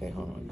Okay, hold on.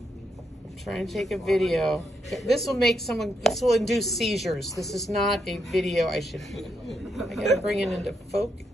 I'm trying to take a video. This will make someone, this will induce seizures. This is not a video I should, I gotta bring it into focus.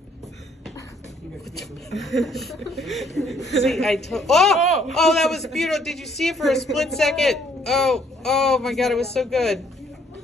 See, I told, oh, oh, that was beautiful. Did you see it for a split second? Oh, oh my God, it was so good.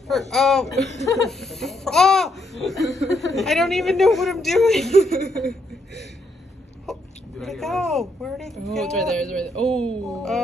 For, oh, oh, I don't even know what I'm doing. Where'd it go? Where'd it Oh, it's right there. It's right there. Oh. Oh,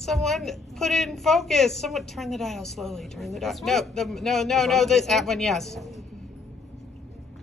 someone, put it in focus. Someone turn the dial slowly. Turn the dial. No, the, no, no, no. That one, yes.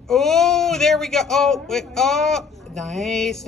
Oh, there we go. Oh, wait. Oh, nice.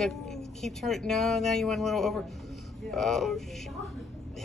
Keep turning. No, now you went a little over. Oh, sh-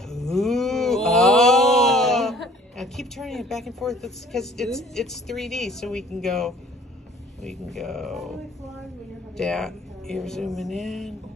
Ooh. Oh. Now keep turning it back and forth. It's because it's it's 3D, so we can go. We can go down. You're zooming in.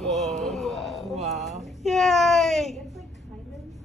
Whoa. Wow. Yay! It's like diamonds,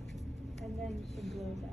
and then it blows out.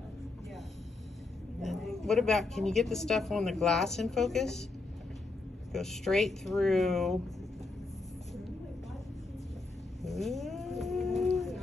And What about, can you get the stuff on the glass in focus? Go straight through. Ooh.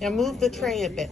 Now move the tray a bit.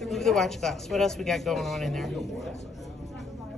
Move the watch glass. What else we got going on in there?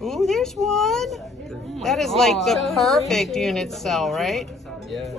Ooh, there's one. That is like the perfect unit cell, right? Yeah.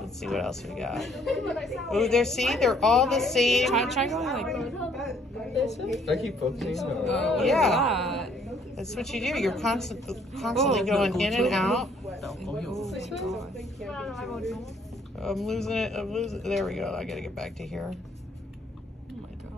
Let's see what else we got. Ooh, there, see, they're all the same. Try, try going like. I keep focusing. Oh, uh, No. what is Yeah. that? That's what you do. You're constant, constantly oh, going in and out. Oh my. I'm losing it. I'm losing. It. There we go. I gotta get back to here. Oh my god.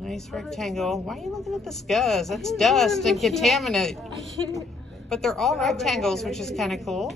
Nice rectangle. Why are you looking at the scuzz? That's dust and contaminant. But they're all rectangles, which is kind of cool.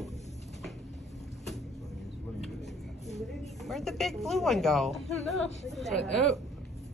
Where'd the big blue one go? no. Right, oh,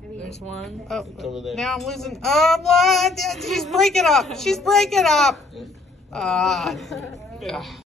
there's one. Oh, It's over there. now I'm losing. Oh, I'm lo- she's breaking up. She's breaking up. Ah.